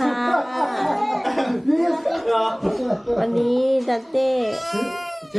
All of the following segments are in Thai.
ค่ะ วันนี้ดัตเต้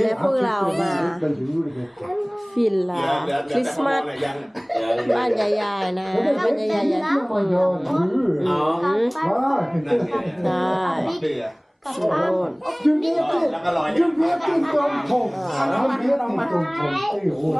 และพวกเรามาฟินลาคริสต์มาสบ้านยายๆนะบ้านยายๆทุกคน อ๋อได้เดือโน่น Du vet inte, แล้วก็ลอย du vet inte om tomten. Han vet inte om tomten i år.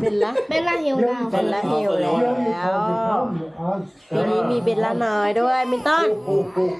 เป็นละเบลล่าฮิลดาวเป็นละเฮลแล้ Vi ว har ju tagit fram allt. ทีนี้มีเบลล่าน้อยด้วยมินตัน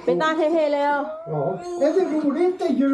มินตันเท่ๆเร็ว Ja, är det roligt det jul?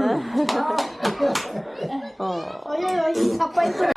อ๋อโอ้ยโอ้ยขับไปสุด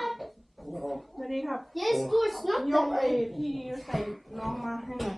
สวัสดีครับ Yes, good, snart ยกไอ้ที่ใส่น้องมาให้หน่อย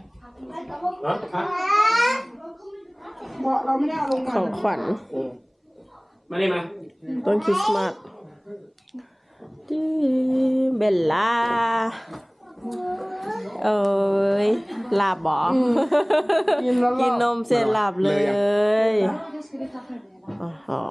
เบาะเราไม่ได้เอาลงมาของขวัญมานี่มาต้นคริสต์มาสดื้อเบลล่า เอ้ยหลับเหรอกินนมเสร็จหลับเลยอ๋อ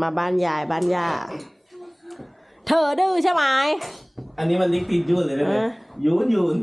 มาบ้านยายบ้านย่า เธอดื้อใช่ไหม อันนี้มันลิกติดยุ่นเลยได้ไหมอะ ยุ่นยุ่น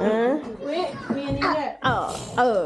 เออ อุ้ยมีอันนี้ด้วย เออ เออ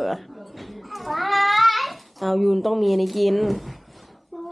เอายูนต้องมีอันนี้กิน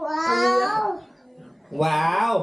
ว้าวว้าว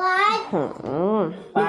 ว้ายหืมไป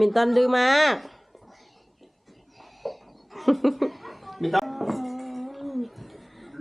มินตันดื้อมาก มินตัน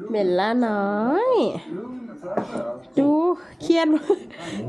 เบลล่าน้อย ดูเครียดมาก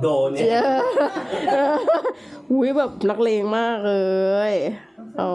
โดนเนี่ยเจออุ้ยแบบนักเลงมากเลย โอ้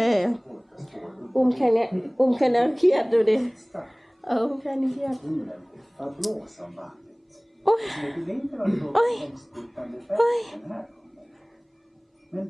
ย อุ้มแค่เนี้ยอุ้มแค่เนี้ยเครียดดูดิ เอออุ้มแค่นี้เครียด Att blåsa bandet. โอ้ย Det är inte att låta Oj. omskuttande Oj. färgen här. Men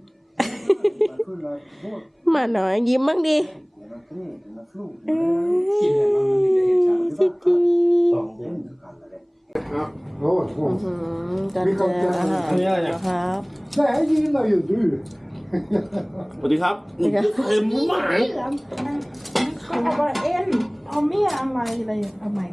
fulla vår หมาน้อยยิ้มบ้างดิ genom träden och floden. เอ้ยสิจี Ändå kallar det. Ja, ja. อืมจันเจออาหารนะครับ Det här gillar ju du. สวัสดีครับเต็มหมายเอาไปเอ็นเอาเมียอะไรอะไรเอาใหม่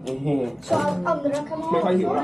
Så andra kan ไม่ ha ค่อยหิวไหน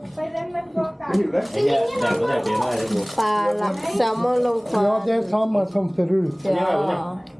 แล้วไปเล่นเล่นตัวกันไม่หิวแล้วไอ้เนี่ยแดกก็แดกเยอะมากเลยกูปลาละแซลมอนลงคอ Ja, det är samma som förut. จ้า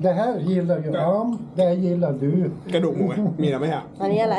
Det här gillar ju Am, det här gillar du. กระดูกหมูไหมมีแล้วไหมฮะอันนี้อะไร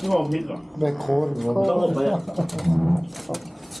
นี่ผมพิษเหรอ Med korv ต้อง och... ผมไปเนี่ย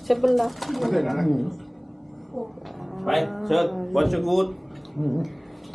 เชฟบุลละ ไปเชิญวันชกูด Mm.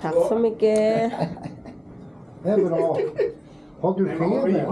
ถักสมิเกะ Det är bra. Har du feber?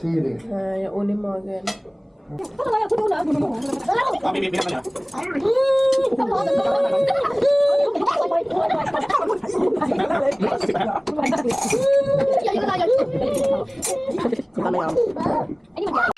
Siri? เอ่ออย่าอุนิมอร์เกินเอามีมีมีอะไรตอนนี้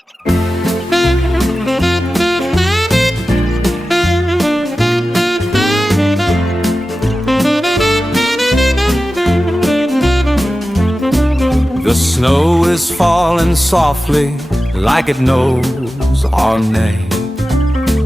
The snow is falling softly like it knows our name.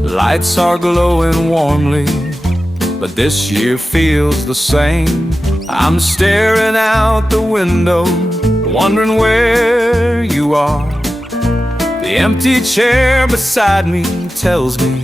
Lights are glowing warmly, but this year feels the same. I'm staring out the window, wondering where you are. The empty chair beside me tells me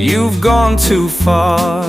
you've gone too far.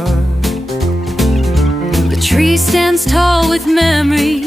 The tree stands tall with memories,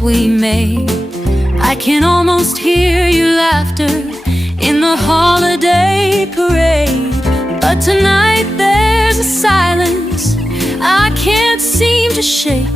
we made. I can almost hear your laughter in the holiday parade. But tonight there's a silence I can't seem to shake.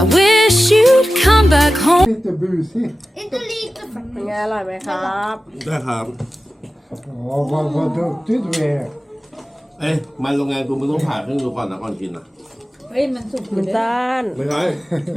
I wish you'd come back home. Lite busig. Inte lite för เป็นไงอร่อยไหมครับ ได้ครับ Ja, vad, vad duktig du är. เอ้ยมาโรงงานกูมึงต้องผ่าเครื่องดูก่อนนะก่อนกินนะ มินตันไม่ใช่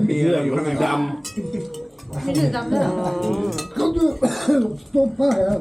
มีเรื่องอยู่ข้างในด Ska du stoppa här?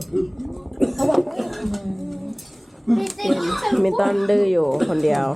lite lite มินตันดื้ออยู่คนเดียว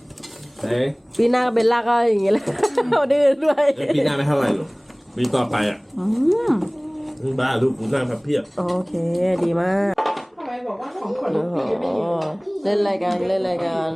ำเอ้ยปีหน้าก็เป็นลากก็อย่างงี้แหละเขาดื้อด้วยปีหน้าไม่เท่าไหร่หรอกปีต่อไปอะบ้าลูกกูนั่งพับเพียบโอเคดีมากทำไมบอกว่าของขวัญโอ้ลูกโหปีไม่อยู่เล่นอะไรกันเล่นอะไรกัน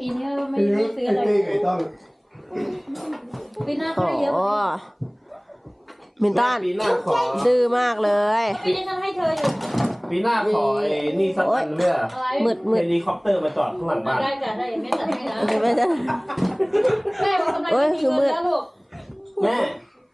ปีนี้เราไม่รู้ซื้ออะไรปีหน้าโอ้ก็ได้เยอะมินตันปีหน้าขอ ดื้อมากเลย ปีนี้ฉันให้เธออยู่ปีหน้าขอไอ้นี่สักอันเมื่ออะไรมืดมืเฮลิคอปเตอร์มาจอดข้างหลังบ้าน ได้จ้ะได้ยังไม่จัดให้นะใช่ไหมจ๊ะแม่บอกำลังเอ้ยจะมีคือมืเงิดนแล้วลูกแม่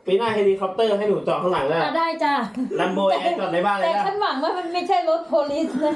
ปีหน้าเฮลิคอปเตอร์ให้หนูจอดข้างหลังได้อะได้จ้ะ ลัมโบแอร์จอดในบ้านเลยแต่นะฉันหวังว่ามันไม่ใช่รถโพลิสนะ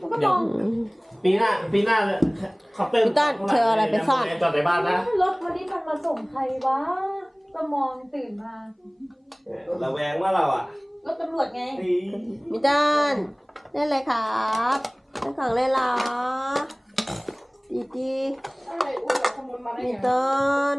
มันก็มอง ปีหน้าปีหน้าคอปเตอร์พี่ต้นเธอเอาอะไรไปซ่อนลัมโบแร์จอดในบ้านนะรถโพลิสมันมาส่งใครวะก็มองตื่นมาระแวงว่าเราอะรถตำรวจไงมิตันเล่นอะไรครับเล่นของเล่นเหรอดีดีอะไรอุ้ยขโมยมาได้มิไงตัน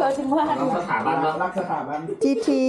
เราถึงว่าเราสถาบันรันะกรักสถาบันทีที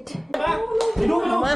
ดมาไปดูไปดูมา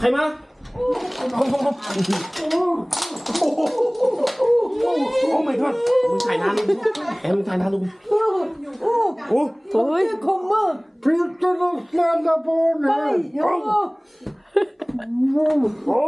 ใครมา โอ้ my god มึงถ่ายหน้าลุงแอมมึงถ่ายหน้าลุงโอ้โอ้ย Finns det någon snälla barn här? โอ้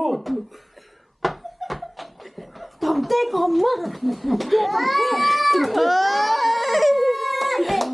เฮ้ย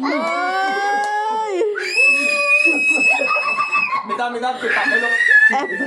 เฮ้ยไม่ต้องไม่ต้องปิดปากไม่ลงแอบแบบว่าเสียงมุ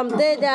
ทำเต้จะ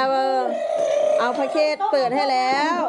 เอาพาเคสเปิดให้แล้ว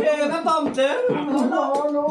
เอ้ยน้ำต้มเต้น Hallå!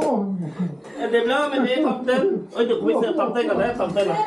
เดี๋ยวแล้วมันนี้ทอมเต้นเอ้ยเดี๋ยวกูไปเสิร์ฟทอมเต้นก่อนนะทอมเต้นนะ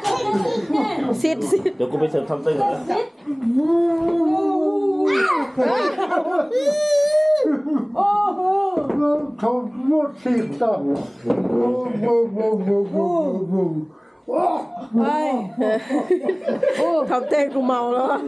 ซิดซิดเดี๋ยวกูไปเสิร์ฟทอมเต้นก่อนนะ Ta bort sista! Boom, boom, boom, boom, boom, boom. ไปโอ้ทำเต้กูเมาแล้วอะ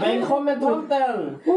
เบนเข้ามาทอมเต้น Åh,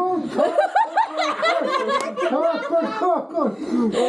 åh, Tackar, tackar! โอ้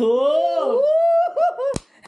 สู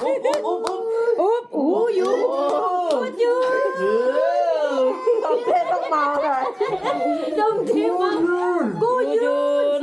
อุ๊บอุ๊บอุ๊บอุ๊บอุ๊บอู้ยูยูเออทำเต้ต้องเมาหน่อยต้องทีมว่ากูยูน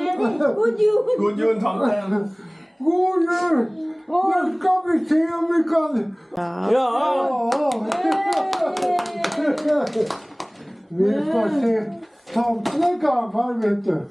กูยู่กูยืนท้องเต็ม God jul! Nu ska vi se om vi kan... Ja! ja. vi ska se. Tomten är gammal, vet du.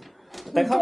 แต่เขา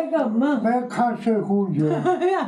Men kanske hon gör.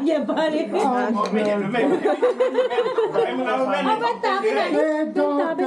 อย่าไปเลยไม่เห็นไม่เห็นไม่มึงเอาแม่เอาไปตามไป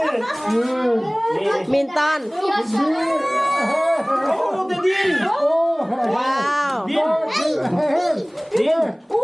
ไหน Det är Dante! ดานเต้ Till Dante! Tack! Får jag krama? Ja. Ho, ho, ho! นั่นเอง Ho, ho, ho! Ja, ho. โอ้ยทอมเต้นไม่มีกล้องเลยตอนนี่นี่มินตันโอ้เดดินว้าวดินดินโอ้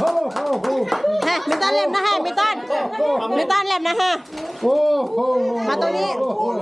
Ho, ho, ho! ฮะมินตันเล่มนะฮะมินตันมินตันเล่มนะฮะ Ho, ho, ho! มาตรงนี้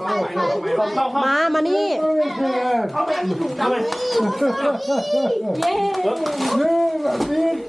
เข้าเข้าเข้ามา มานี่เข้าไปเข้าไป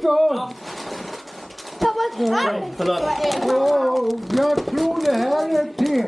เ Jag tror det här är till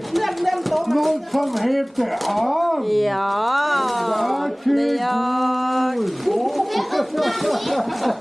något som heter Ann. Ja, det.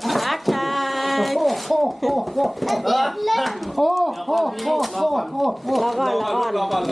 Tack, tack.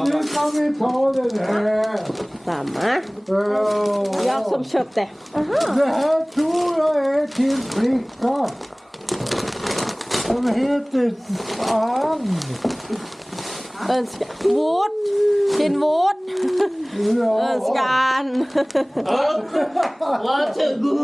Nu kan vi ta den här. Samma. Jag som köpte. Det här tror jag är till flickan. Kom hit ut. Ann. Önska... Vårt. Din vårt. Ja. Önskan. Varsågod.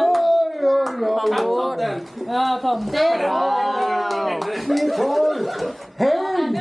Oj, oj, oj. Vårt. Ja, tomten. Vi tar. Hej!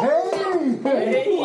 Hej! Hej!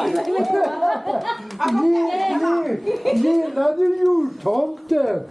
Gillar du jultomten?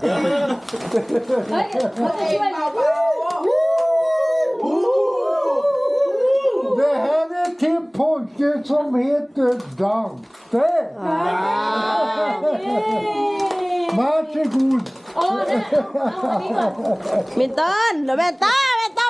นต้าเวนต้า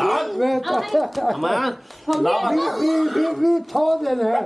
ตอน Vänta. เอามาเราอะ Vi, vi, vi, vi tar den här.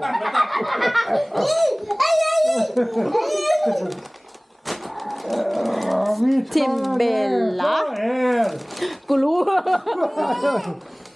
Ja, vi tar den Timbella. här.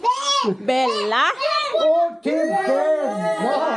Vad och till Bella!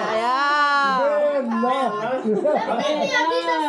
Bella! Jag fick en liten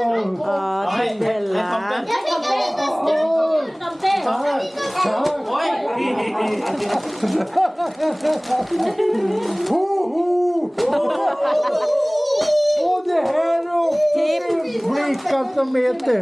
strumpa. Jag fick denna! Denna! Ja, till Bella. Ho, ho! Och det här är också en flicka som heter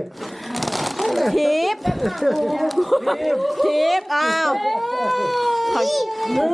ทิปทิปอ้าวขอ Nu,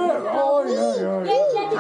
oj, oj, oj.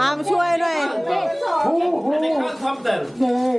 อ้ามช่วยหน่อย Ho, ho. ในข้าวคอมเตอร์ Nej.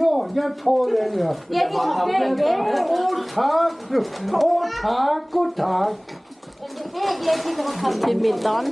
Ja, jag tar den ja. เย้ที่ทำเต้เย้ Åh, tack. Åh, tack och tack. เย้ที่ทำทำทิมมินตอน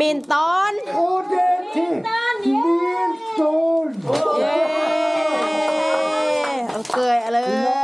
มินตอน Och det är till Milton. เย้เอาเกยเลยแกะเลย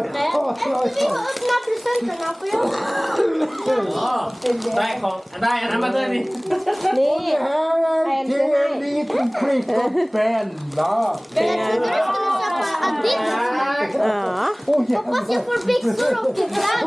Oj, oj, oj, oj. öppna presenterna får jag อ๋อได้ของได้อันนั้นมาด้วยนี่ นี่ Det här är till en liten flicka Bella. เป็นไง Adidas อ๋อ Oj, Hoppas jag får byxor och kläder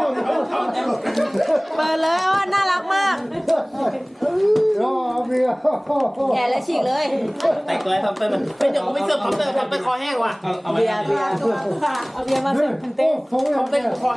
เปิดเลยอ้อนน่ารักมาก ja, vi แกะและฉีกเลย แต่งตัวให้ทอมเตอร์เป็นเดี๋ยวกูไม่เสิร์ฟทอมเตอร์ทอมเตอร์คอแห้งว่ะเบียร์เบียร์เอาเบียร์มาเสิร์ฟคุณเต้ Åh, får jag det? Åh,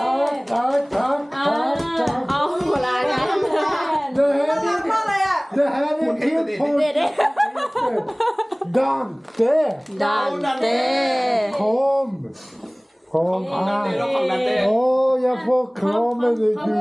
tack, tack, tack, tack. เอาโบราณนะ Det här är, det här är till på เด็ด Dante. ดันเต้ Kom. Kom. Åh, jag får krama dig du.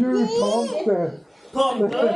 Jultomte. ทอมเตอร์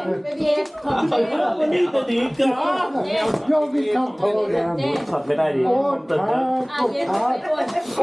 นี่ตัวดีเกิน Ja, vi kan ta den. ถอดไม่ได้ดิ Åh, tack och tack.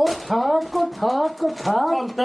Och tack och tack och ทอ tack. มเ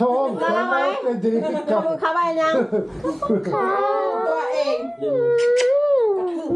ตอร์ Jo! โอ้ชักหู Ja, Tom, kan man inte dricka? ดูเข้าไปยังตัวเอง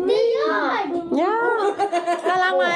Det gör ย่าน่ารักไหม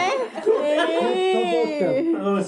นี่ Ta bort den. เออ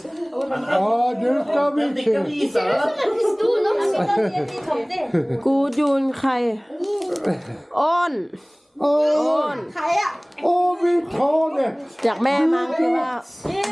Ja, nu ska เป็น vi ติ๊กเกอ till. รี่เสริม en pistol också Ger till tomte กูดยูนใคร อ้น Åh, ใครอะ åh, vi tar det. จากแม่มั้งที่ว่า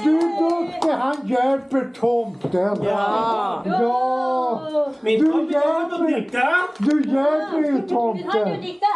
Du duktig, han hjälper tomten. Ja. Ja, มีทอมมีทอมตัวดิกะ du hjälper ju Vill ha tomten. Dicka?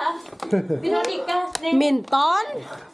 Vill ha Dicka? Nej มินตอน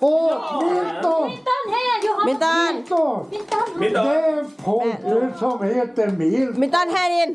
Åh, Milton! Milton, hej! Johanna มินตัน Milton! Milton มีทอ Det ม är en pojke som heter Milton. มินตันแฮดิน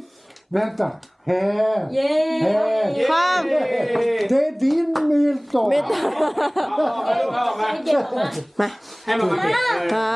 Vänta, här. Här. ข้าม Det är din Milton. มินตันมาให้มามาเก็บอ่า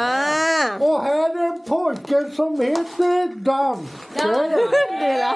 Och här är en pojke som heter Dante. ดีแล้ว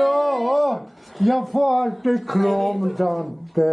Ja, jag får alltid kram Dante.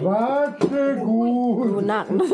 ดู Varsågod. หนักนะ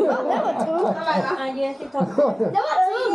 Ah, Ge till tomte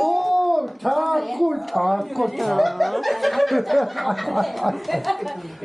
Åh, tack och tack och tack.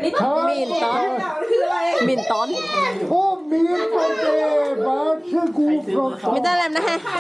มินตอนมินตอน Åh, Milton, det är varsågod från มินตันแลมนะฮะใค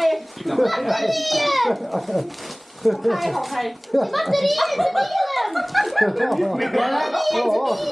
รของใคร Batterier till bilen!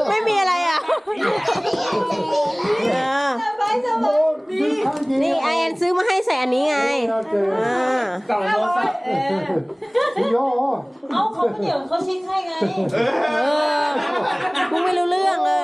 ไม่มีอะไรอะอ่า Åh, du kan ge นี่ไอแอนซื้อมาให้ใส่อันนี้ไงอ่ากล่องโทรศัพท์ Ja, เอาเขาเดี๋ยวเขาเช็คให้ไงเออมึงไม่รู้เรื่องเลย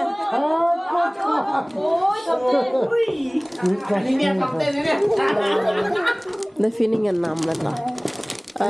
tack och tack. โอ้ยทำเต้ Vi ska นี่เนี่ยทอมเตอร์นี่เนี่ย ได้ฟินิ่งกันนำแล้วต่อเอ่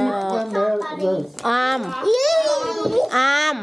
อ Den där, den. อามอาม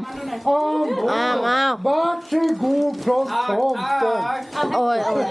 Om, อามอ้าว varsågod från tomten. โอ้ยโอ้ย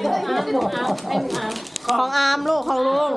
ของอามลูกของลุง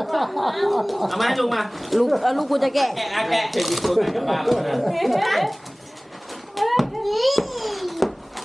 เอามาให้ลุงมาลูกเออลูกกูจะแกะแกะอะแกะเสร็จอีกตัวไหนกับบ้านเราเนี่ย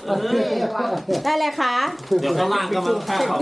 เออได้เลยค่ะ เดี๋ยวข้างล่างก็มาค่าของ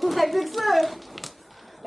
ขึ้นใส่พิกเซ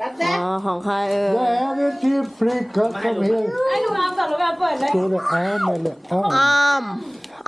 อร์แล้วแจ๊อ๋อของใครเออ Det här är till flickan som heter... ให้ดูน้ำก่อนแล้วแบบเปิดเลย Står det Am eller อ Am? าม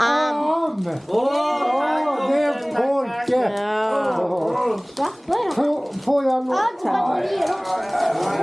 อ้าม Am! โอ้ Åh, det är pojke! เออ Får, får jag låta?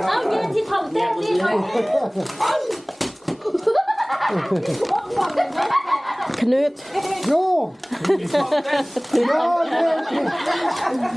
เอาเย็นที่ทำเต้นนี่ทำเต้น Knut Ja! Ja, det,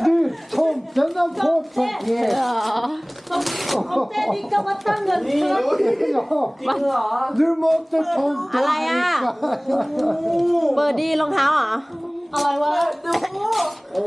du, tomten har fått paket. ทำเต้นนี่ก็มาตั้งเงิน Ja, du måste tomten อะไรอะเปิดดีรองเท้าเหรออะไรวะ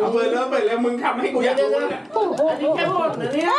เอาเปิดแล้วเปิดแล้วมึงทำให้กูอยากรู้เนี่ยอันนี้แค่หมดนะเนี่ย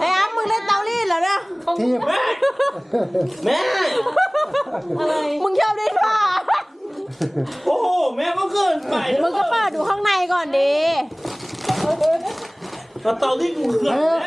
ไอ้อ้ามมึงเล่นเตารีดเหรอเนี่ย Tipp. แม่ อะไรมึงชอบเล่นผ้าโอ้โห แม่ก็เกินไปมึงก็เปิดดูข้างในก่อนดีมาตอนที่กูเกิน Eh,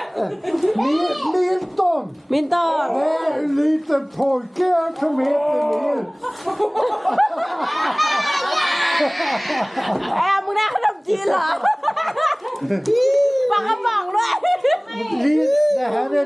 Mil- Milton! มินโต Det är en liten pojke här som heter Nils. ไอ้อ้ามมึงได้ขนมจีนเหรอปากกระป๋องด้วย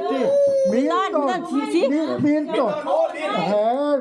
Nils, det här är till Milton, Milton. Titti. Mil- Milton. Här,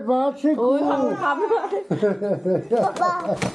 โอ้ยขอบ varsågod. คุณครับ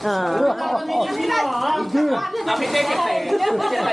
อ่า Du, เอาพี่เต้เก็บใส่เก็บใ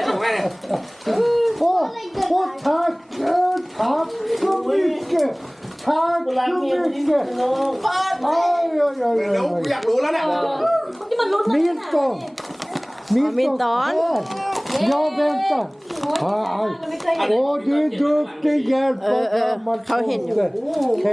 ส่ถุงแม่เนี่ย åh, åh, tack, eh, tack så mycket. Tack så mycket. Oj, oj, oj, เดี๋ยว oj, กู oj. อยากรู้แล้วเนี่ยที่มันลุ้น Milton. Milton. Här. Ja, vänta. Aj. Åh, du är duktig hjälp Ö, av ö, gammal ta henne. tomte.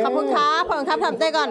ขอบคุณครับขอบคุณครับทำเต้ก่อน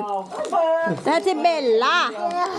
แล้วที่เบลล่า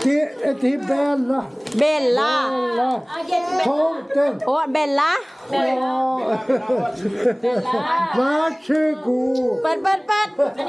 Till, till Bella. เบลล่า Bella. Tomten. โอ้เบลล่า Ja. Varsågod. เปิดเปิดเปิดเต้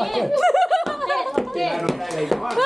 เต้ Åh.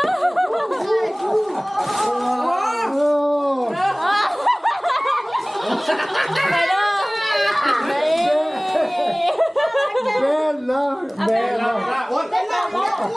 ไปเด้อนี่ Bella. Bella. โอ๊ย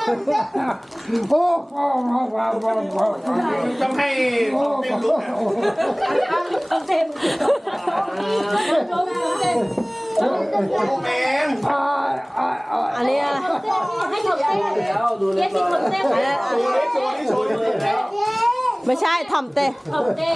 Åh, åh, åh, åh, åh, åh. ต้องให้เต็มรู้เต้โดนเต้แมน Aj, aj, aj. อันนี้อะไรให้ทำเต้เย็นที่ทำเต้อันนี้โชว์ดิโชว์ดิโชว์ดิแล้วไม่ใช่ทำเต้ทำเต้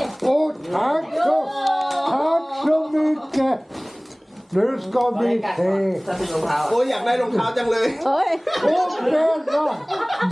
Åh, tack så, tack så mycket. Nu ska vi se. โอ้ยอยากได้รองเท้าจังเลย เฮ้ย Åh, Bella.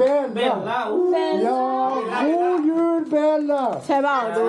Bella. Ja, god jul Bella. ใช่เปล่าดู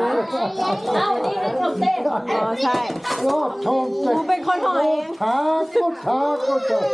เอานี่ให้ทำเต้อ๋อใช่ Ja, กู tomten. เป็นคนห่อเอง Tack och tack och tack.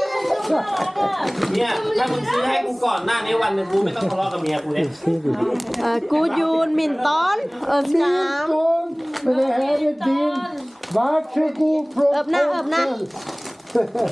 เนี่ยถ้ามึงซื้อให้กูก่อนหน้านี้วันหนึ่งกูไม่ต้องทะเลาะกับเมียกูเนี่ยเอ่อกูยูนมินตอน เอิร์สกาม Milton, men det här är din. Varsågod från Öppna, öppna. tomten.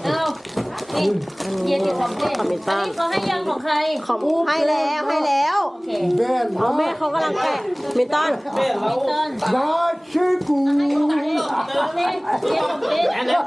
เอานี่เย็นที่ทำเต้อันนี้เขาให้ยังของใคร ของให้แล้วให้แล้วโอเคเอาแม่ Bella. เขากำลังแกะมินตอนแม่เราเต้น Varsågod. เต้เย็นทำเต้แอนเนี่ย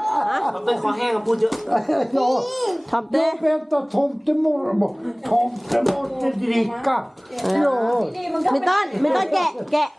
เขาเป็นคอแห้งเขาพูดเยอะ Ja, ทำเต้ jag väntar tomtemormor. Tomten måste dricka. Ja, นี่มันก็มินตอนมินตอนแกะแกะ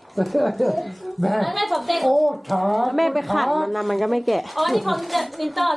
men ให้ทำเต้ åh tack. แม่ไปขัดมันนะมันก็ไม่แกะ อ๋อนี่ของเด็ดมินตัน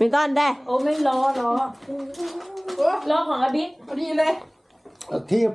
มินตอนได้ โอ้ไม่รอรอล้อของอาบิ๊กพอดีเลย Tipp,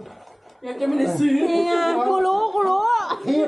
ยังจะไม่ได้ซื้อนี่ไงกูรู้กูรู้ tipp.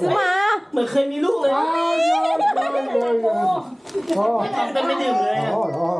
ซื้อมาเหมือนเคยมีลูกเลย Aj, aj, aj, aj, aj. Ja, ทำเต้นไม่ดื่มเลย ja, ja.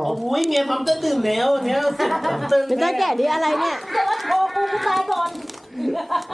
โอ้ยเมียทำเต้นดื่มแล้วเนี่ยสิทำเต้นมินตอนแกะดิอะไรเนี่ยแต่ว่าโทรกูผู้ชายก่อน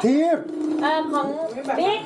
Tipp. เอ่อของบิ๊ก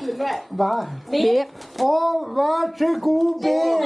Va? บิ๊บิ๊กก Åh, varsågod Ben.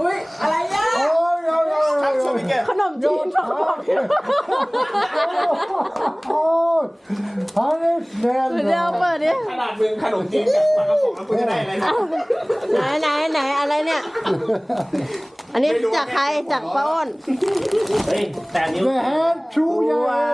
อุ้ยอะไรอะ Oj, oj, oj, ทัก oj, ชม oj. อีกแกขนมจีนบอกบอก Oj, han är snäll. เดี๋ยวเปิดดิขนาดมึงขนมจีนกับปลากระป๋องแล้วกูจะได้อะไรนะไหนไหนไหนอะไรเนี่ยอันนี้จากใครจากป้าอ้นเฮ้ยแต่นิ้ว Det här tror jag ว้า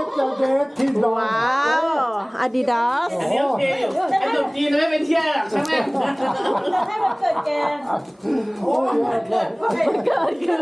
är, ว det här vet jag det är till ว้า dem. วอาดิดาสอันนี้โอเคอยู่ไอ้ขนมจีนไม่เป็นเที่ยหรอกใช่ไหมจะให้มันเกิดแก Oj, jävlar. มันเกิดคือ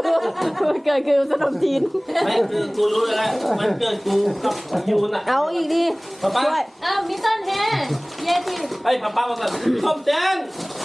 มันเกิดคือขนมจีนไม่คือกูรู้เลยแหละมันเกิดกูกับยูนอะเอาอีกดิป้าป้าช่วยอ้าวมิตันแฮเย่ที่ไอ้ป้าป้ามาก่อนส้มแดง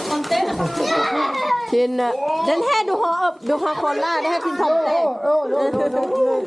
ของ เต้ชินอะเดินแห่ดูฮอเอบดูฮอคอนล่าได้ให้ชินทอมเต้ Oj, oj, oj, oj, oj.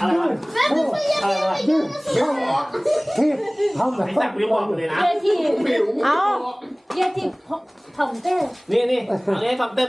อะไรวะอะไรวะ Du, Titt, han ไอ้สักกูยังบอกอยู่เลยนะเยที่เอาเยที่ถ่องเต้ นี่นี่เอาเนี้ทำเต้น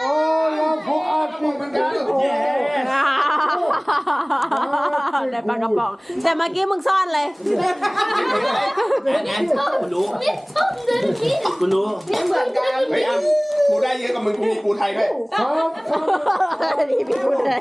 หน่อยเอามาดูดิอันนี้ทำเต้น Åh, titta inte! Åh, jag får alltid... ได้ปลากระป๋องแต่เมื่อกี้มึงซ่อนเลยไงกูรู้กูรู้เฮ้ยอะ กูได้เยอะกว่ามึงกูมีปูไทยด้วยนี่พี่พูดเลย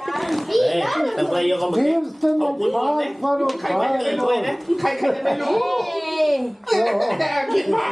แต่ได้เยอะกว่ามึงเนี่ย Finns det någon farfar och ใครไม่เคยช่วยนะใครใครจะไม่รู้คิดมาก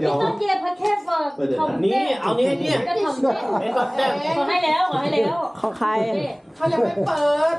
พี่ต้นเย็บพระแค่บอกถ่องนี่เต้เอานี่ให้เนี่ย ก็ถ่องเต้ไอ้ทำเต้นขอให้แล้วขอให้แล้วของใคร เขายังไม่เปิด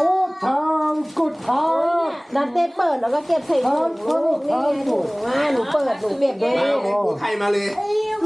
Åh, tack och tack! ดันเต้เปิดแล้วก็เก็บใส่ถุงลูกนี่ไงถุงว่าหนูเปิดหนูเก็บด้วยมาเอาปูไทยมาเลย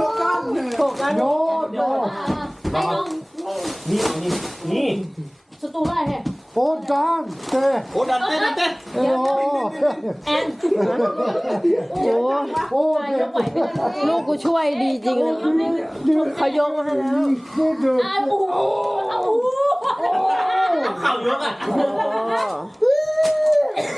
ลูกก้อนหนึ่งถูกแล้วหนู Ja, ja. ให้น้องนี่นี่นี่สตูได้แฮะ Och Dante! โอ้ดันเต้นดันเต้น Ja! แอนโอ้ Åh, ยกไหว det ไม่ได้ลูกกูช่วยดีจริงเลยเขายกมาให้แล้ว gick du? อ้าวอู้อ้าวอู้เข่ายกอะ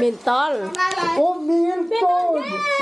มินตัน Och Milton!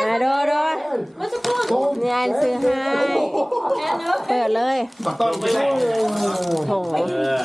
มาดูดูเมื่อสักครู่นี่อันซื้อให้แอนเนอะเปิดเลยปักต้นไม่ได้โถเออ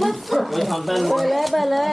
ไม่ทำเต้นเปิดเลยเปิดเลย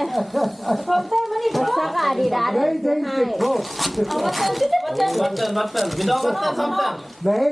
ถ่องเต้มาดิเสื้อกับอาดิดาส Nej, det är inte klart! เอามาเต้นมาเต้นวัดเต้นวัดเต้นวิดอวัดเต้นทำเต้น Nej!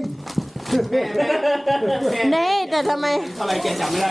เน่แต่ทำไม เท่าไรแกจำไม่ได้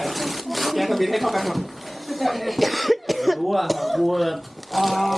แกทวิตให้เข้ากันหมดรู้อะกู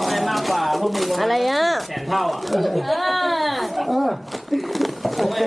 ได้มากกว่าพวกมึงอะไรอะ แสนเท่าอะอ่า Ah, โอ้ย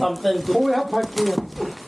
ทำเต้นกู får jag paket?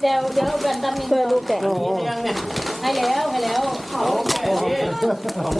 เดี๋ยวเดี๋ยวแบนดามินเปิดลูกแกะนี่ยังเนี่ยให้แล้วให้แล้วโอเคของ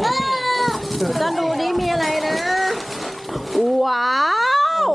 ต้นดูดิมีอะไรนะ ว้าว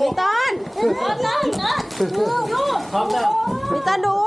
มิตันเอานั่นนะดูดูทำเต้นมิตันดู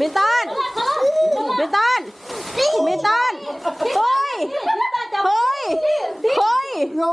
มิตันมิตันมิตันเฮ้ย เฮ้ย เฮ้ย Ja!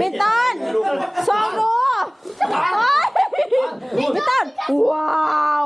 มิตันซองดูเฮ้ยมิตันว้าว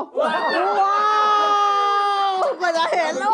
ว้าวกว่าจะเห็นโอ้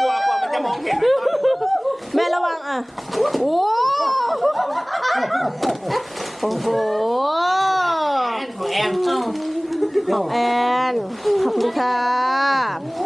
กลัวกลัวมันจะมองเห็นไหมแม่ระวังอะโอ้โอ้โหของแอนแอนขอบคุณค่ะอุ้ยดีใจ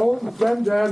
Och på tomten!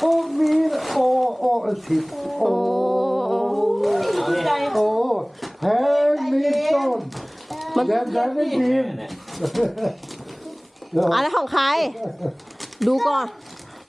Och min... Åh, åh, titt! โอ้ Åh, ดีใจ åh! Här Milton! Den där är din! อะไรของใคร ดูก่อน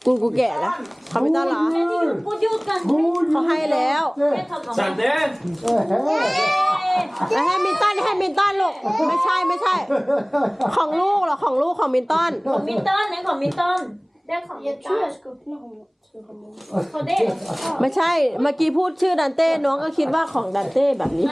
กูกูแกะแล้วเขาไม่ต้อนเหรอแม่ที่อยู่พูดยุดกัน God เขาให้แล้วแม่ทำของสันเต้นแล้วให้มินตันให้มินตันลูกไม่ใช่ไม่ใช่ ของลูกเหรอของลูกของมินตันของมินตันไหนของมินตันได้ของมินตันเขาได้ไม่ใช่เมื่อกี้พูดชื่อดันเต้น้องก็คิดว่าของดันเต้แบบนี้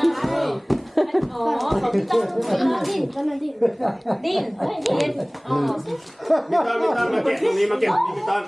อ๋อของมินตันดิ้นดิ้นดิ้นเฮ้ยดิ้นอ๋อมีต้นมีต้นมาเก็บตรงนี้มาเก็บตรงนี้มีต้น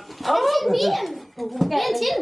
แกะชิ้น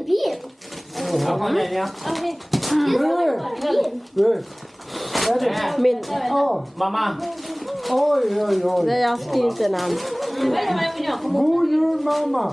เอาของไหนเนี่ยเอาให้ Du! Är det... มิน Åh, มาม่า oj, oj, เดี๋ย oj! วกิน จะนไม่ทำไมคุณเนี่ยขโมย God jul mamma!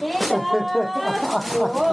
เฮ้ยจ้าำ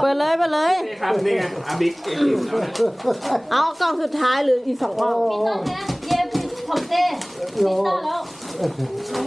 เปิดเลยเปิดเลย นี่ครับนี่ไงอาบิ๊กเอ็กซ์เอากล่องสุดท้ายหรืออีกสองกล่องมินตันนะเย็บของเต้มินตันแล้วระ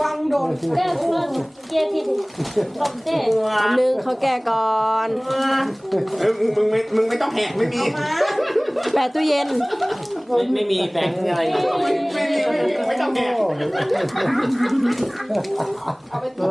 วังโดนเต้เพื่อนเย็บที่ของเต้อันนึงเขาแกะก่อนเอ้ยมึงมึงไม่มึงไม่ต้องแหกไม่มีแปะตู้เย็น ไม่ไม่มีแบงค์อะไรไม่ไม่มีไม่มีไม่ต้องแหก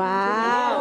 ว้าว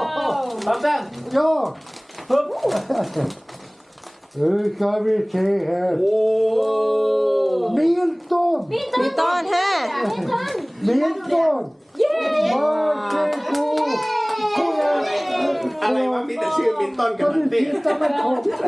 ทำเต้น Ja! Nu ska vi se här. โอ้ Milton! มินตันแฮะ Milton! Varsågod! Kom igen! อะไรวะมีแต่ชื่อมินต้นกับ Ska นัน du ตี้ sitta med tomten?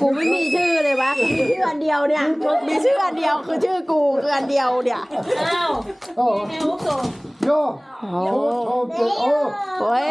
กูไม่มีชื่อเลยวะมีชื่ออันเดียวเนี่ยมีชื่ออันเดียวคือชื่อกูคืออันเดียวเนี่ยอ้าว Ja, แมวโซ่ ja! På tomten! Åh! โอ้ย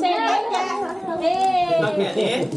เซ็นแกะดิ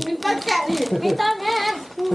มินตันแกะดิมินตันแม่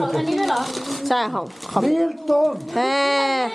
ของอันนี้ด้วยเหรอใช่ของของ Milton! แม่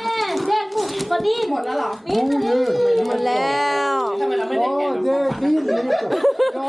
แม่แจ้งกูปดินหมดแล้วเหรอมินตัน God, หมดแล้ว ทำไมเราไม่ได้แกะ Ja, ดู det är din Milton! โอ้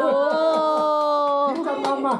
Ja! Titta mamma!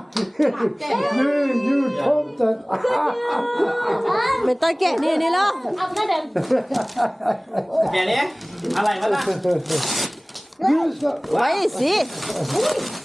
Nu är jultomten! ไม่ต้องแกะนี่นี่แล้วเอาหน้าเดิมแกะดิอะไรวะน่ะ Du ska... ไว้สิ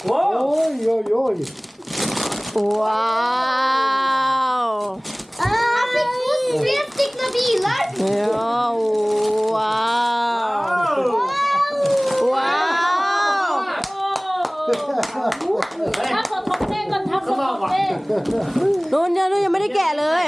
โอ้ Oj, oj, oj! ว้าว Han fick två tre stycken bilar. ว้าวว้าวทับกับท็อปเต้ก่อนทับกับท็อปเต้นู่นเนี่ยนู่นยังไม่ได้แกะเลย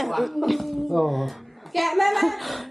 Ja. แกะแม่แม่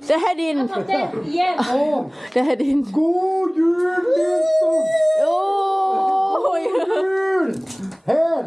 จะให้ดินท็อปเต้เย้ Åh, จะให้ดิน God jul Milton! โอ้ย Jul! Här!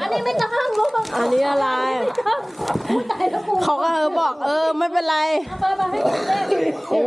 อันนี้ไม่ต้องห้ามลูกอันนี้อะไรผู้ตายแล้วกูเขาก็เออบอกเออไม่เป็นไร เอาไปมาให้ท็อปเต้โอ้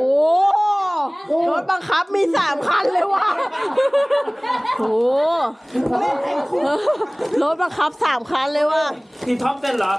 รถบังคับมีสามคันเลยว่ะโอ้รถบังคับสามคันเลยว่ะที่ท็อปเต้นเหรอ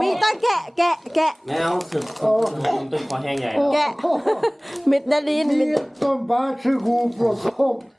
มีตั้งแกะแกะแกะ แมวสึกผมเป็นคอแห้งใหญ่ แกะมิดดาลินมิด Milton, varsågod och kom!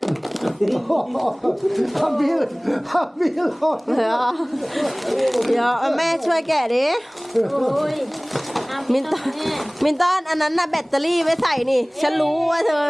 Han vill, han vill ha เดี๋ยวเดี๋ยวเอาแม่ช่วยแกะดิโอ้ยมินตันแม่มินตันอันนั้นน่ะแบตเตอรี่ไว้ใส่นี่ ฉันรู้ว่าเธอ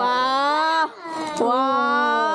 ว้าว ว้า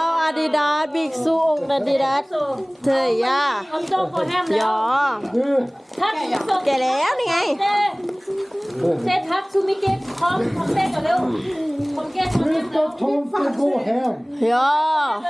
วอาดิดาสบิ๊กซูองอาดิดาสเธอย่าอมโจ้ขอแฮมยแล้วอ Du, ทักส่งแกะแล้วนี่ไง เต้เต้ทักซูมิเกะพร้อมท็อปเต้ก่อนเร็วผมแก้ทำแฮ nu มแล้ว ska tomten gå hem. ยอ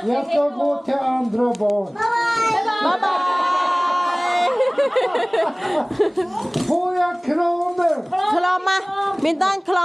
Jag ska gå till andra barn. บ๊ายบาย Får jag kramen? คลอมมามินตันคล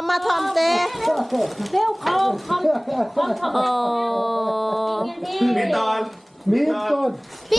อมมาทอมเต้เร็วคอม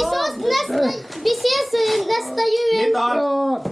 คอมคอมท็อปโอ้มิตอน Milton! Vi ses nästa, vi ses nästa มิ jul. ตอน Ja,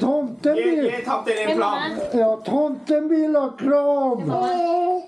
tomten เย่ vill... เย่ท็อปเต้นเอ็มพร้อม Ja, tomten vill ha kram.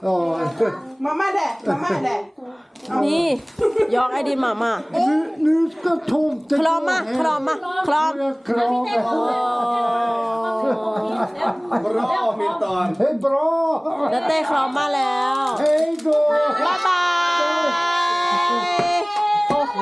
Ja, มาม่าแดดมาม่าแดดนี่ยอกไอดีมามา nu, nu ska tomten คลอ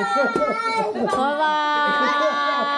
ม gå มาคลอม hem. มาคลอม Får jag kramen? รอมิตอน Det är bra! แล้วเต้คลอมมาแล้ว Hej då! บ๊ายบายบ๊ายบ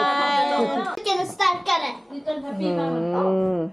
าย Vilken är starkare? Utan อื papper. ม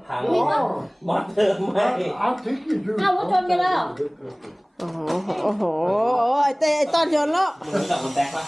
ถังบอลเติมไหม Han tycker du... Ah, vad tar vi då? โอ้โหโอ้โหไอเต้ไอต้นโยนแล้วมึงกับมันแดกปะ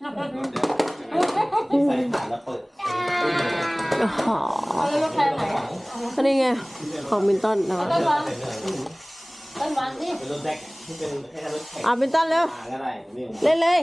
ใส่ถ่านแล้วเปิดโอ้โห Har du något här med? ก็นี่ไงของมินตันนะ Den vann. Den vann ni. เป็นรถแดกที่เป็นแค่รถแข่งอะมินตันเร็วก็ได้นี่ เล่นเลย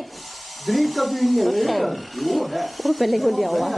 Dricka bingen, är det? Jo, det. โอ้ยเป็นเล่นคนเดียววะ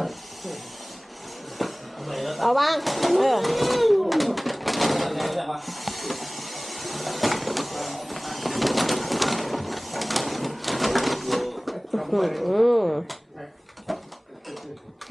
เอาบ้าง เออ อืม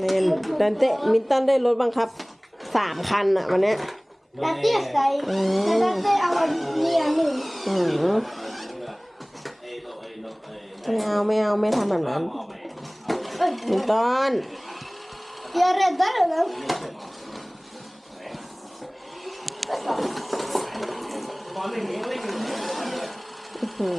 เล่นดันเตะมินตันได้รถบังคับสามคันอะวันเนี้ย Detta är sig. Detta är alla nya nu. อืม ไม่เอาไม่เอาไม่ทำแบบนั้นมินตัน Jag räddar den.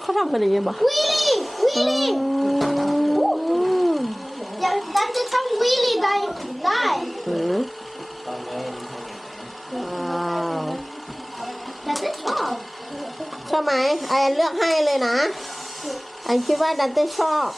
เขาทำกันอย่างงี้ปะ Wheelie! Wheelie! Jag, detta tar wheelie där. Där. อืมว้าว Detta är bra. ชอบ ไหมไอแอนเลือกให้เลยนะไออนคิดว่าดันเต้ชอบ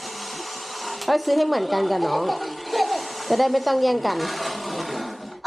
ก็ซื้อให้เหมือนกันกับน้อง จะได้ไม่ต้องแย่งกัน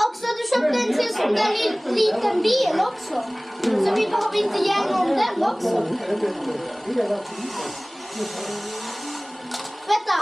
Också du köpte en till sån där li- liten bil också. Så vi behöver inte gärna om den också. Vänta,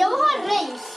jag vill ha en race.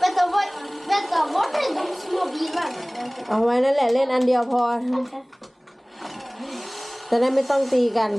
Vänta, var, vänta, var är de små bilarna? เอาไว้นั่น จะได้ไม่ต้องตีกัน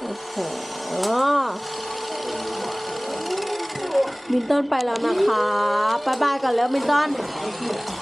โอ้โหมินตันไปแล้วนะคะบายบายก่อนแล้วมินตัน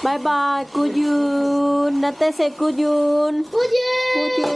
บายบายกูยูนนาเตเซกูยูน God jul! กูยู